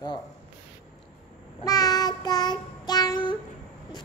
Đó. ba cơ trăng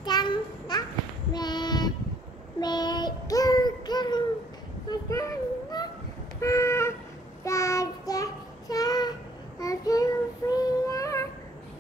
trăng đất mẹ mẹ cứ trăng trăng đất ba ta cha cha ở kêu phi á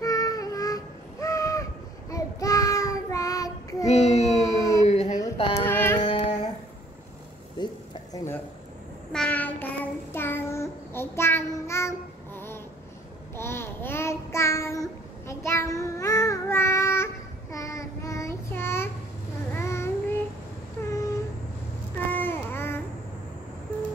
ba la la ở cao và cười Cười hay quá ta. Tiếp ăn nữa. ba cơ trăng trăng đất mẹ mẹ con trăng nó qua và nơi xa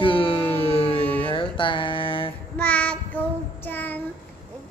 Cười hay quá ta. ba cô trăng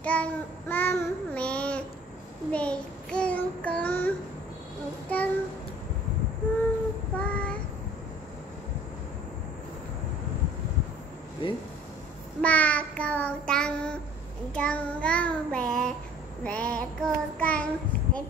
trăng mâm mẹ về cưng con trăng ba. Ba cô trăng trăng con về về cô trăng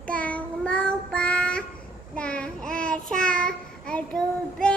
trăng mẫu ba. Là sao tu bê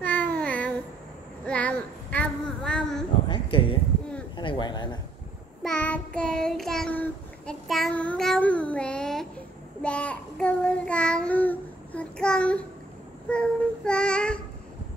con làm làm âm âm Rồi hát kỳ á. ừ. Hát này quay lại nè. ba cây trăng trăng đông mẹ mẹ cứ con con phương pha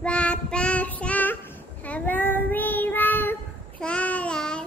và ba xa hà bơ vi bao xa là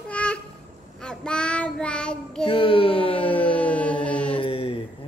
hà ba ba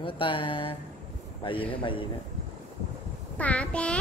quá ta. Bài gì nữa bài gì nữa? bà bé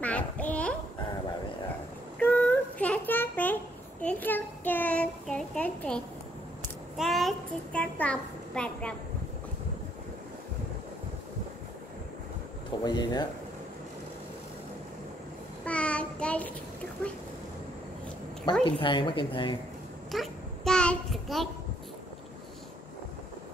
bà bé À bài bé à. cứ sẽ chắc bé để cho chơi chơi chơi chơi chơi chơi chơi tập bài tập Thuộc bài gì nữa? cây chuối Bắt kim thang, bắt kim thang. tất cây cây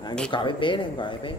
À, con cò bé bé đấy, con cò bé bé.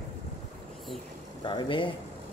Bé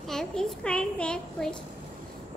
happy birthday with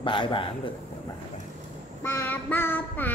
Bài bà cũng được. Bà bà. bà ba bà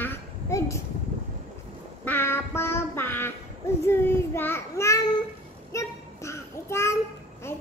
bà ba bà vui và năm giúp thải chân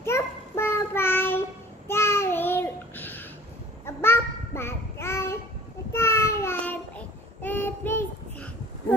giúp ba bài cha rìu bắp bà đây cha lại bê bê Ui,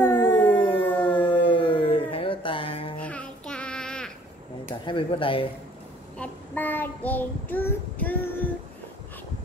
hay quá ta. hai ca Hay ta. Happy birthday. Happy birthday to you.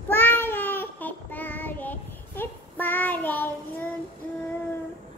Birthday, happy birthday, happy birthday to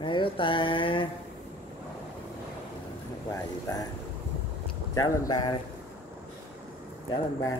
quá ta. Bài gì ta? Cháu lên ba đây. Cháu lên ba.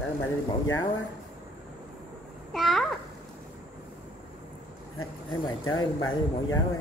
Cháu lên ba đi mẫu giáo á. Đó, Hát, hát bài cháu lên ba đi mẫu giáo ấy.